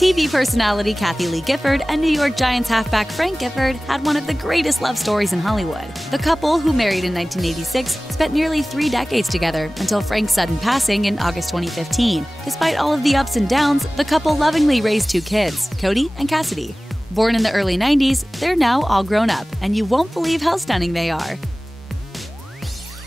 TV personality Kathie Lee Gifford and New York Giants halfback Frank Gifford had one of the greatest love stories in Hollywood. The couple, who married in 1986, spent nearly three decades together until Frank's sudden passing in August 2015. Despite all of the ups and downs, the couple lovingly raised two kids, Cody and Cassidy. Born in the early 90s, they're now all grown up, and you won't believe how stunning they are.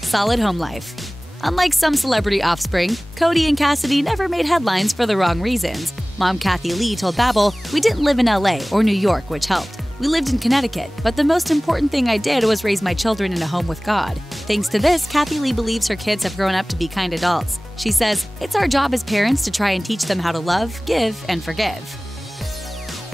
Solid home life. Unlike some celebrity offspring, Cody and Cassidy never made headlines for the wrong reasons. Mom Kathie Lee told Babble, We didn't live in LA or New York, which helped. We lived in Connecticut, but the most important thing I did was raise my children in a home with God. Thanks to this, Kathie Lee believes her kids have grown up to be kind adults. She says, It's our job as parents to try and teach them how to love, give, and forgive.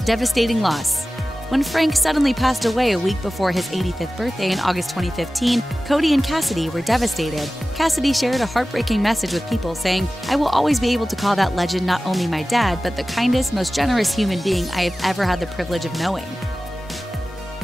Devastating loss. When Frank suddenly passed away a week before his 85th birthday in August 2015, Cody and Cassidy were devastated. Cassidy shared a heartbreaking message with people saying, I will always be able to call that legend not only my dad, but the kindest, most generous human being I have ever had the privilege of knowing.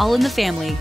All in the family,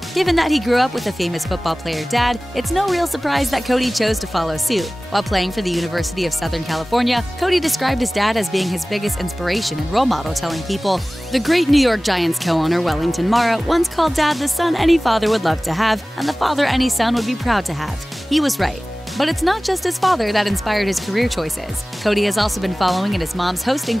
Given that he grew up with a famous football player dad, it's no real surprise that Cody chose to follow suit. While playing for the University of Southern California, Cody described his dad as being his biggest inspiration and role model, telling people, The great New York Giants co owner Wellington Mara once called dad the son any father would love to have and the father any son would be proud to have. He was right. But it's not just his father that inspired his career choices. Cody has also been following in his mom's hosting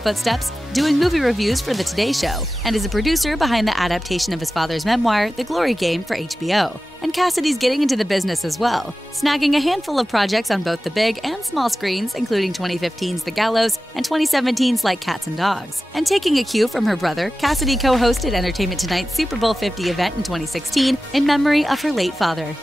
footsteps, doing movie reviews for The Today Show, and is a producer behind the adaptation of his father's memoir, The Glory Game, for HBO. And Cassidy's getting into the business as well, snagging a handful of projects on both the big and small screens, including 2015's The Gallows and 2017's Like Cats and Dogs. And taking a cue from her brother, Cassidy co hosted Entertainment Tonight's Super Bowl 50 event in 2016 in memory of her late father.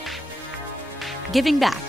Giving back.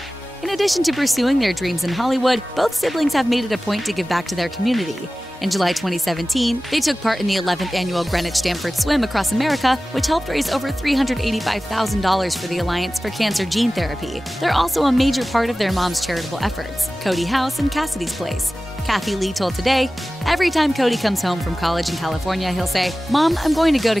In addition to pursuing their dreams in Hollywood, both siblings have made it a point to give back to their community. In July 2017, they took part in the 11th annual Greenwich Stamford Swim Across America, which helped raise over $385,000 for the Alliance for Cancer Gene Therapy. They're also a major part of their mom's charitable efforts, Cody House and Cassidy's Place. Kathie Lee told Today, every time Cody comes home from college in California, he'll say, Mom, I'm going to go to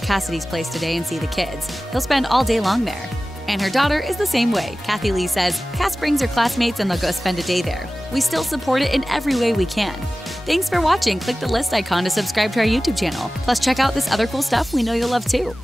Cassidy's place today and see the kids. He'll spend all day long there. And her daughter is the same way. Kathie Lee says, Cass brings her classmates and they'll go spend a day there. We still support it in every way we can. Thanks for watching. Click the list icon to subscribe to our YouTube channel. Plus, check out this other cool stuff we know you'll love too.